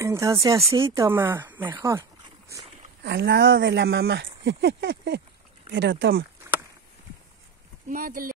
Entonces así toma mejor. Al lado de la mamá. Pero toma.